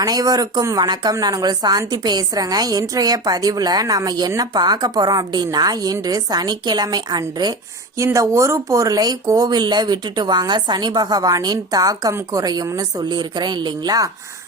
அனைவருக்கும் வணக்கம். நான் உங்களை சாந்தி பேசுறேங்க. இன்றைய பதிவுல நாம என்ன பார்க்க போறோம் அப்படின்னா இன்று சனிக்கிழமை அன்று இந்த ஒரு பொருளை கோவில்ல விட்டுட்டு வாங்க சனி பகவானின் தாக்கம் குறையும்னு சொல்லியிருக்கிறேன் இல்லைங்களா?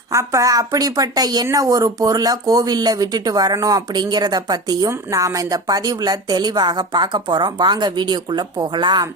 அப்ப அப்படிப்பட்ட என்ன ஒரு பொருளை கோவில்ல விட்டுட்டு வரணும் அப்படிங்கறத பத்தியும் நாம இந்த பதிவுல தெளிவாக பார்க்க போறோம். வாங்க வீடியோக்குள்ள போகலாம்.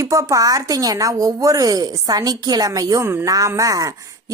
இப்போ பார்த்தீங்கன்னா ஒவ்வொரு சனிக்கிழமையும் நாம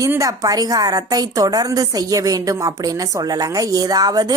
இந்த பரிகாரத்தை தொடர்ந்து செய்ய வேண்டும் அப்படின்னு சொல்லலாங்க. ஏதாவது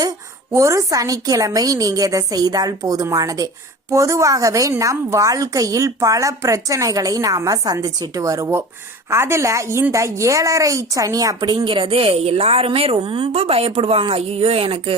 ஒரு சனிக்கிழமை நீங்க இதை செய்தால் போதுமானது. பொதுவாகவே நம் வாழ்க்கையில் பல பிரச்சனைகளை நாம சந்திச்சிட்டு வருவோம். அதுல இந்த ஏழரை சனி அப்படிங்கிறது எல்லாருமே ரொம்ப பயப்படுவாங்க. ஐயோ எனக்கு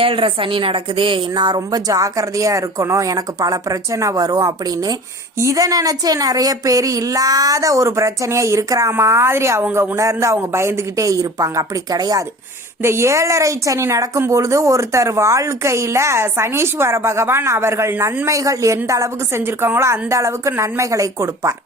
ஏழரை சனி நடக்குது. நான் ரொம்ப ஜாக்கிரதையா இருக்கணும். எனக்கு பல பிரச்சனை வரும் அப்படின்னு இதை நினைச்சே நிறைய பேர் இல்லாத ஒரு பிரச்சனையா இருக்கிற மாதிரி அவங்க உணர்ந்து அவங்க பயந்துகிட்டே இருப்பாங்க. அப்படி கிடையாது. இந்த ஏழரை சனி நடக்கும் பொழுது ஒருத்தர் வாழ்க்கையில சனீஸ்வர பகவான் அவர்கள் நன்மைகள் எந்த அளவுக்கு செஞ்சிருக்காங்களோ அந்த அளவுக்கு நன்மைகளை கொடுப்பார்.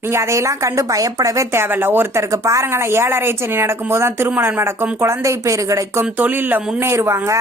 நீங்க அதையெல்லாம் கண்டு பயப்படவே தேவையில்ல. ஒருத்தருக்கு பாருங்களேன் ஏழரை சனி நடக்கும்போது தான் திருமணம் நடக்கும் குழந்தை பேர் கிடைக்கும் தொழிலில் முன்னேறுவாங்க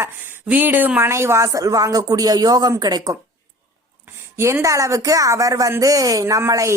வீடு மனை வாசல் வாங்கக்கூடிய யோகம் கிடைக்கும். எந்த அளவுக்கு அவர் வந்து நம்மளை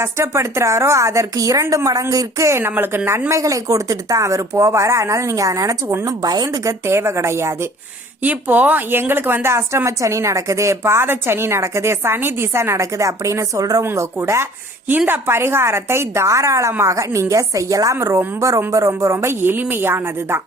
கஷ்டப்படுத்துறாரோ அதற்கு இரண்டு மடங்கிற்கு நம்மளுக்கு நன்மைகளை கொடுத்துட்டு தான் அவர் போவார். அதனால நீங்க அதை நினைச்சு ஒன்றும் பயந்துக்க தேவை கிடையாது. இப்போ எங்களுக்கு வந்து அஷ்டம சனி நடக்குது பாதச்சனி நடக்குது சனி திசை நடக்குது அப்படின்னு சொல்றவங்க கூட இந்த பரிகாரத்தை தாராளமாக நீங்க செய்யலாம். ரொம்ப ரொம்ப ரொம்ப ரொம்ப எளிமையானது தான்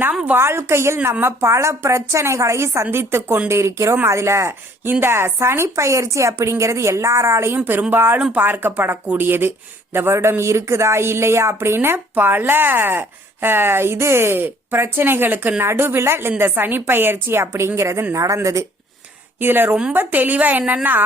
நம் வாழ்க்கையில் நம்ம பல பிரச்சனைகளை சந்தித்து கொண்டிருக்கிறோம். அதில் இந்த சனி பயிற்சி அப்படிங்கிறது எல்லாராலையும் பெரும்பாலும் பார்க்கப்படக்கூடியது. இந்த வருடம் இருக்குதா இல்லையா அப்படின்னு பல இது பிரச்சனைகளுக்கு நடுவில் இந்த சனி பயிற்சி அப்படிங்கிறது நடந்தது. இதில் ரொம்ப தெளிவாக என்னன்னா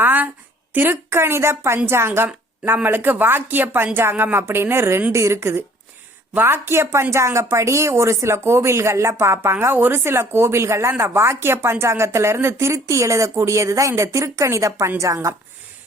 திருக்கணித பஞ்சாங்கம் நம்மளுக்கு வாக்கிய பஞ்சாங்கம் அப்படின்னு ரெண்டு இருக்குது. வாக்கிய பஞ்சாங்கப்படி ஒரு சில கோவில்கள்ல பார்ப்பாங்க. ஒரு சில கோவில்கள்ல அந்த வாக்கிய பஞ்சாங்கத்துல இருந்து திருத்தி எழுதக்கூடியதுதான் இந்த திருக்கணித பஞ்சாங்கம்.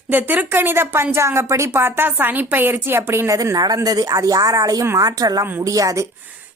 இந்த திருக்கணித பஞ்சாங்கப்படி பார்த்தா சனி பயிற்சி அப்படின்றது நடந்தது. அது யாராலையும் மாற்றலாம் முடியாது.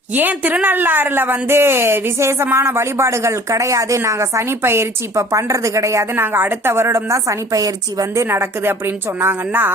ஏன் திருநள்ளாறுல வந்து விசேஷமான வழிபாடுகள் கிடையாது? நாங்க சனி பயிற்சி இப்ப பண்றது கிடையாது. நாங்க அடுத்த வருடம் தான் சனி பயிற்சி வந்து நடக்குது அப்படின்னு சொன்னாங்கன்னா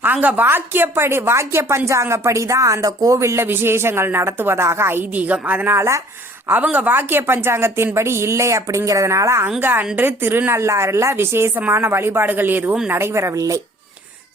அங்க வாக்கியப்படி வாக்கிய பஞ்சாங்கப்படி தான் அந்த கோவில்ல விசேஷங்கள் நடத்துவதாக ஐதீகம். அதனால அவங்க வாக்கிய பஞ்சாங்கத்தின்படி இல்லை அப்படிங்கிறதுனால அங்க அன்று திருநள்ளாறுல விசேஷமான வழிபாடுகள் எதுவும் நடைபெறவில்லை.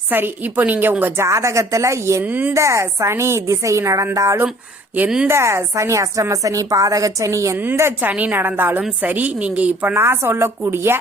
சரி இப்போ நீங்க உங்க ஜாதகத்துல எந்த சனி திசை நடந்தாலும் எந்த சனி அஷ்டம சனி பாதக சனி எந்த சனி நடந்தாலும் சரி நீங்க இப்ப நான் சொல்லக்கூடிய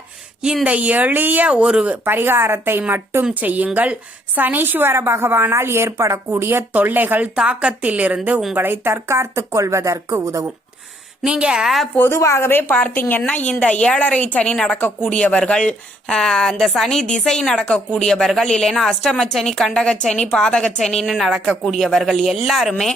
இந்த எளிய ஒரு பரிகாரத்தை மட்டும் செய்யுங்கள். சனீஸ்வர பகவானால் ஏற்படக்கூடிய தொல்லைகள் தாக்கத்திலிருந்து உங்களை தற்காத்துக் கொள்வதற்கு உதவும். நீங்க பொதுவாகவே பார்த்தீங்கன்னா இந்த ஏழரை சனி நடக்கக்கூடியவர்கள் அந்த சனி திசை நடக்கக்கூடியவர்கள் இல்லைன்னா அஷ்டமச்சனி கண்டகச்சனி பாதகச்சனின்னு நடக்கக்கூடியவர்கள் எல்லாருமே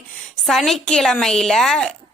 சனிக்கிழமையில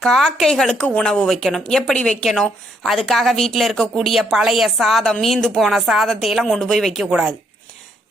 காக்கைகளுக்கு உணவு வைக்கணும். எப்படி வைக்கணும்? அதுக்காக வீட்டில் இருக்கக்கூடிய பழைய சாதம் மீந்து போன சாதத்தை எல்லாம் கொண்டு போய் வைக்கக்கூடாது.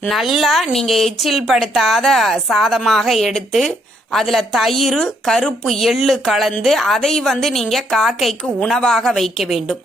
நல்லா நீங்கள் எச்சில் படுத்தாத சாதமாக எடுத்து அதில் தயிர் கருப்பு எள்ளு கலந்து அதை வந்து நீங்கள் காக்கைக்கு உணவாக வைக்க வேண்டும்.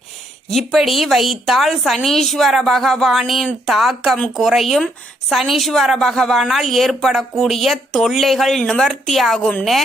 இப்படி வைத்தால் சனீஸ்வர பகவானின் தாக்கம் குறையும். சனீஸ்வர பகவானால் ஏற்படக்கூடிய தொல்லைகள் நிவர்த்தியாகும்னு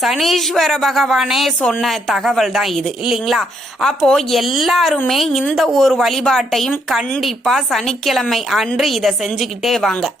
சனீஸ்வர பகவானே சொன்ன தகவல் தான் இது இல்லைங்களா? அப்போ எல்லாருமே இந்த ஒரு வழிபாட்டையும் கண்டிப்பா சனிக்கிழமை அன்று இதை செஞ்சுக்கிட்டே வாங்க.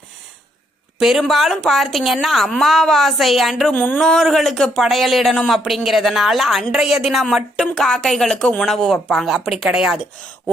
பெரும்பாலும் பார்த்தீங்கன்னா அமாவாசை அன்று முன்னோர்களுக்கு படையலிடணும் அப்படிங்கிறதுனால அன்றைய தினம் மட்டும் காக்கைகளுக்கு உணவு வைப்பாங்க. அப்படி கிடையாது.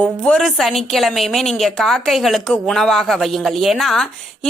ஒவ்வொரு சனிக்கிழமையுமே நீங்கள் காக்கைகளுக்கு உணவாக வையுங்கள். ஏன்னா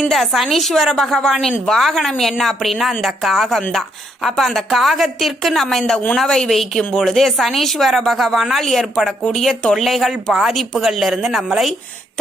இந்த சனீஸ்வர பகவானின் வாகனம் என்ன அப்படின்னா அந்த காகம் தான் அப்போ அந்த காகத்திற்கு நம்ம இந்த உணவை வைக்கும் பொழுது சனீஸ்வர பகவானால் ஏற்படக்கூடிய தொல்லைகள் பாதிப்புகள்லேருந்து நம்மளை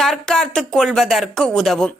தற்காத்து கொள்வதற்கு உதவும்.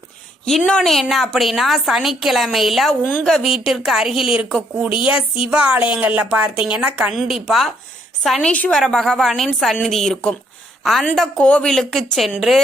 இன்னொன்று என்ன அப்படின்னா சனிக்கிழமையில் உங்கள் வீட்டிற்கு அருகில் இருக்கக்கூடிய சிவ ஆலயங்களில் பார்த்தீங்கன்னா கண்டிப்பாக சனீஸ்வர பகவானின் சந்நிதி இருக்கும். அந்த கோவிலுக்கு சென்று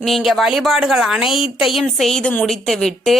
நீங்கள் வழிபாடுகள் அனைத்தையும் செய்து முடித்து விட்டு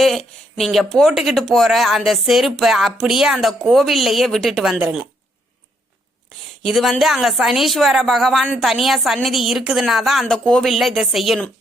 நீங்கள் போட்டுக்கிட்டு போகிற அந்த செருப்பை அப்படியே அந்த கோவில்லையே விட்டுட்டு வந்துடுங்க இது வந்து அங்கே சனீஸ்வர பகவான் தனியாக சந்நிதி இருக்குதுன்னா தான் அந்த கோவிலில் இதை செய்யணும்.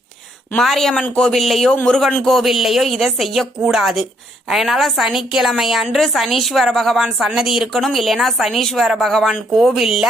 மாரியம்மன் கோவில்லையோ முருகன் கோவில்லையோ இதை செய்யக்கூடாது. அதனால சனிக்கிழமை அன்று சனீஸ்வர பகவான் சன்னதி இருக்கணும். இல்லைன்னா சனீஸ்வர பகவான் கோவில்ல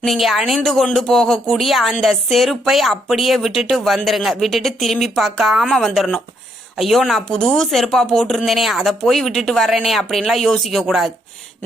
நீங்க அணிந்து கொண்டு போகக்கூடிய அந்த செருப்பை அப்படியே விட்டுட்டு வந்துருங்க. விட்டுட்டு திரும்பி பார்க்காம வந்துடணும் ஐயோ நான் புது செருப்பாக போட்டிருந்தேனே அதை போய் விட்டுட்டு வர்றேனே அப்படின்லாம் யோசிக்கக்கூடாது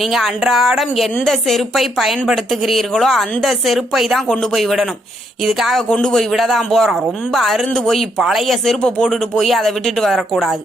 நீங்கள் அன்றாடம் எந்த செருப்பை பயன்படுத்துகிறீர்களோ அந்த செருப்பை தான் கொண்டு போய் விடணும். இதுக்காக கொண்டு போய் விட தான் போகிறோம் ரொம்ப அருந்து போய் பழைய செருப்பை போட்டுட்டு போய் அதை விட்டுட்டு வரக்கூடாது.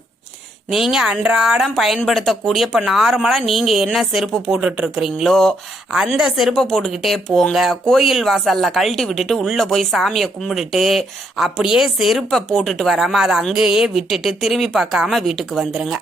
நீங்கள் அன்றாடம் பயன்படுத்தக்கூடிய இப்போ நார்மலாக நீங்கள் என்ன செருப்பு போட்டுட்டுருக்கிறீங்களோ அந்த செருப்பை போட்டுக்கிட்டே போங்க. கோயில் வாசலில் கழட்டி விட்டுட்டு உள்ளே போய் சாமியை கும்பிட்டுட்டு அப்படியே செருப்பை போட்டுட்டு வராமல் அதை அங்கேயே விட்டுட்டு திரும்பி பார்க்காம வீட்டுக்கு வந்துடுங்க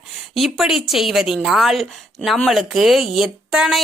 இப்படி செய்வதினால் நம்மளுக்கு எத் எத்தனை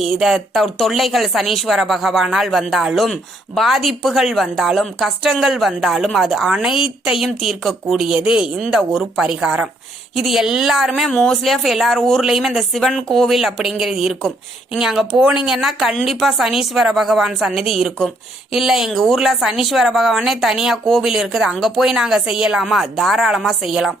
தொல்லைகள் சனீஸ்வர பகவானால் வந்தாலும் பாதிப்புகள் வந்தாலும் கஷ்டங்கள் வந்தாலும் அது அனைத்தையும் தீர்க்கக்கூடியது இந்த ஒரு பரிகாரம். இது எல்லாருமே மோஸ்ட்லி ஆஃப் எல்லார் ஊர்லேயுமே இந்த சிவன் கோவில் அப்படிங்கிறது இருக்கும். நீங்கள் அங்கே போனீங்கன்னா கண்டிப்பாக சனீஸ்வர பகவான் சன்னதி இருக்கும். இல்லை எங்கள் ஊரில் சனீஸ்வர பகவானே தனியாக கோவில் இருக்குது. அங்கே போய் நாங்கள் செய்யலாமா? தாராளமாக செய்யலாம்.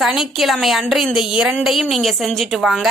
சனிக்கிழமை அன்று இந்த இரண்டையும் நீங்கள் செஞ்சுட்டு வாங்க.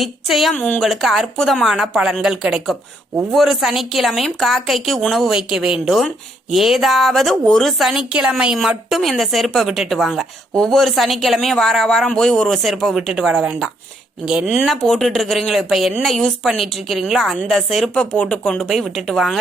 நிச்சயம் உங்களுக்கு அற்புதம் அற்புதமான பலன்கள் கிடைக்கும். ஒவ்வொரு சனிக்கிழமையும் காக்கைக்கு உணவு வைக்க வேண்டும். ஏதாவது ஒரு சனிக்கிழமை மட்டும் இந்த செருப்பை விட்டுட்டு வாங்க. ஒவ்வொரு சனிக்கிழமையும் வார வாரம் போய் ஒரு செருப்பை விட்டுட்டு வர வேண்டாம். நீங்கள் என்ன போட்டுட்டு இருக்கிறீங்களோ இப்போ என்ன யூஸ் பண்ணிட்டு இருக்கிறீங்களோ அந்த செருப்பை போட்டு கொண்டு போய் விட்டுட்டு வாங்க.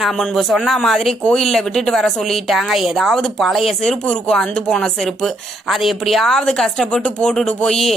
நான் முன்பு சொன்ன மாதிரி கோயிலில் விட்டுட்டு வர சொல்லிட்டாங்க. ஏதாவது பழைய செருப்பு இருக்கும் அந்து போன செருப்பு. அதை எப்படியாவது கஷ்டப்பட்டு போட்டுட்டு போய்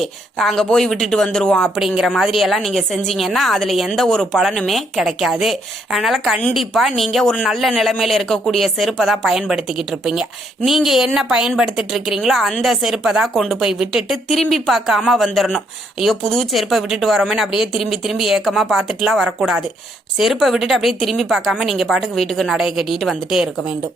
அங்கே போய் விட்டுட்டு வந்துடுவோம் அப்படிங்கிற மாதிரி எல்லாம் நீங்கள் செஞ்சீங்கன்னா அதில் எந்த ஒரு பலனுமே கிடைக்காது. அதனால் கண்டிப்பாக நீங்கள் ஒரு நல்ல நிலைமையில இருக்கக்கூடிய செருப்பை தான் பயன்படுத்திக்கிட்டு இருப்பீங்க. நீங்கள் என்ன பயன்படுத்திட்டு இருக்கிறீங்களோ அந்த செருப்பை தான் கொண்டு போய் விட்டுட்டு திரும்பி பார்க்காம வந்துடணும் ஐயோ புது செருப்பை விட்டுட்டு வரோமேனு அப்படியே திரும்பி திரும்பி ஏக்கமாக பார்த்துட்டுலாம் வரக்கூடாது. செருப்பை விட்டுட்டு அப்படியே திரும்பி பார்க்காம நீங்கள் பாட்டுக்கு வீட்டுக்கு நடைய கட்டிட்டு வந்துட்டே இருக்க வேண்டும்.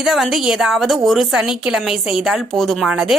இதை வந்து ஏதாவது ஒரு சனிக்கிழமை செய்தால் போதுமானது.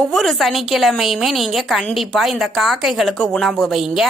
ஒவ்வொரு சனிக்கிழமையுமே நீங்கள் கண்டிப்பாக இந்த காக்கைகளுக்கு உணவு வைங்க.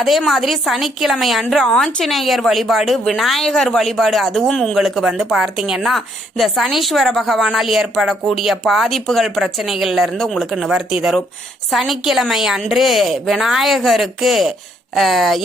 அதே மாதிரி சனிக்கிழமை அன்று ஆஞ்சநேயர் வழிபாடு விநாயகர் வழிபாடு அதுவும் உங்களுக்கு வந்து பார்த்தீங்கன்னா இந்த சனீஸ்வர பகவானால் ஏற்படக்கூடிய பாதிப்புகள் பிரச்சனைகள்ல இருந்து உங்களுக்கு நிவர்த்தி தரும். சனிக்கிழமை அன்று வினா நாயகருக்கு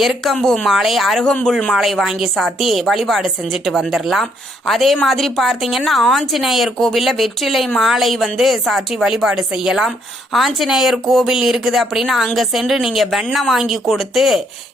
எருக்கம்பூ மாலை அருகம்புல் மாலை வாங்கி சாத்தி வழிபாடு செஞ்சுட்டு வந்துடலாம் அதே மாதிரி பார்த்தீங்கன்னா ஆஞ்சநேயர் கோவிலில் வெற்றிலை மாலை வந்து சாற்றி வழிபாடு செய்யலாம். ஆஞ்சநேயர் கோவில் இருக்குது அப்படின்னா அங்கே சென்று நீங்கள் வெண்ணெய் வாங்கி கொடுத்து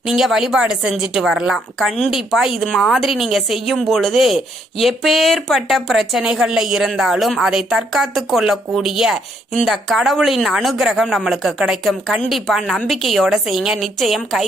நீங்கள் வழிபாடு செஞ்சுட்டு வரலாம். கண்டிப்பாக இது மாதிரி நீங்கள் செய்யும் பொழுது எப்பேற்பட்ட பிரச்சனைகளில் இருந்தாலும் அதை தற்காத்து கொள்ளக்கூடிய இந்த கடவுளின் அனுகிரகம் நம்மளுக்கு கிடைக்கும். கண்டிப்பாக நம்பிக்கையோட செய்யுங்க. நிச்சயம் கை